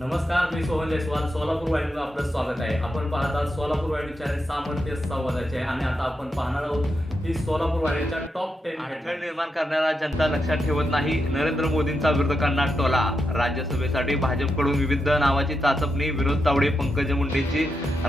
नमस्कार मी सोहन जयस्वाल सोलापूर वाहिनीला आपलं स्वागत आहे. आपण पाहत आहात सोलापूर वाहिनी चॅनल सामर्थ्य संवादाचे आहे. आणि आता आपण पाहणार आहोत की सोलापूर वाहिनीच्या टॉप टेन अडथळे निर्माण करणारा जनता लक्षात ठेवत नाही नरेंद्र मोदींचा विरोधकांना टोला. राज्यसभेसाठी भाजपकडून विविध नावाची चाचपणी विनोद तावडे पंकज मुंडेची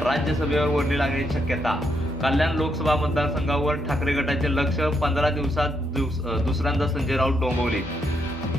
राज्यसभेवर ओढणी लागण्याची शक्यता. कल्याण लोकसभा मतदारसंघावर ठाकरे गटाचे लक्ष पंधरा दिवसात दुसऱ्यांदा संजय राऊत डोंबवले.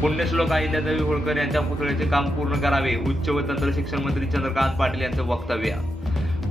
पुण्यश्लोक अहिल्यादेवी होळकर यांच्या पुतळ्याचे काम पूर्ण करावे. उच्च व तंत्र शिक्षण मंत्री चंद्रकांत पाटील यांचं वक्तव्य.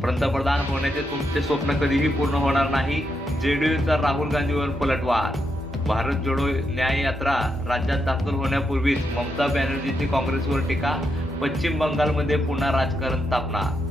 पंतप्रधान होण्याचे तुमचे स्वप्न कधीही पूर्ण होणार नाही. जेडीयूचा राहुल गांधीवर पलटवार. भारत जोडो न्याय यात्रा राज्यात दाखल होण्यापूर्वीच ममता बॅनर्जीची काँग्रेसवर टीका. पश्चिम बंगालमध्ये पुन्हा राजकारण तापणार.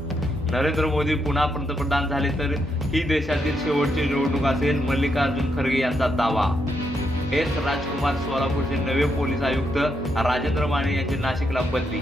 नरेंद्र मोदी पुन्हा पंतप्रधान झाले तर ही देशातील शेवटची निवडणूक असेल मल्लिकार्जुन खरगे यांचा दावा. एस राजकुमार सोलापूरचे नवे पोलीस आयुक्त राजेंद्र माने यांची नाशिकला बदली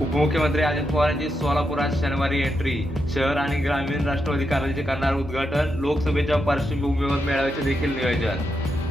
उपमुख्यमंत्री अजित पवार यांची सोलापुरात शनिवारी एंट्री शहर आणि ग्रामीण राष्ट्रवादी कार्यालयाचे करणार उद्घाटन लोकसभेच्या पार्श्वभूमीवर मेळाव्याचे देखील नियोजन.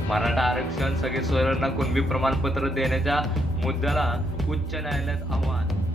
मराठा आरक्षण सगळे सोयरांना कुणबी प्रमाणपत्र देण्याच्या मुद्द्याला उच्च न्यायालयात आव्हान.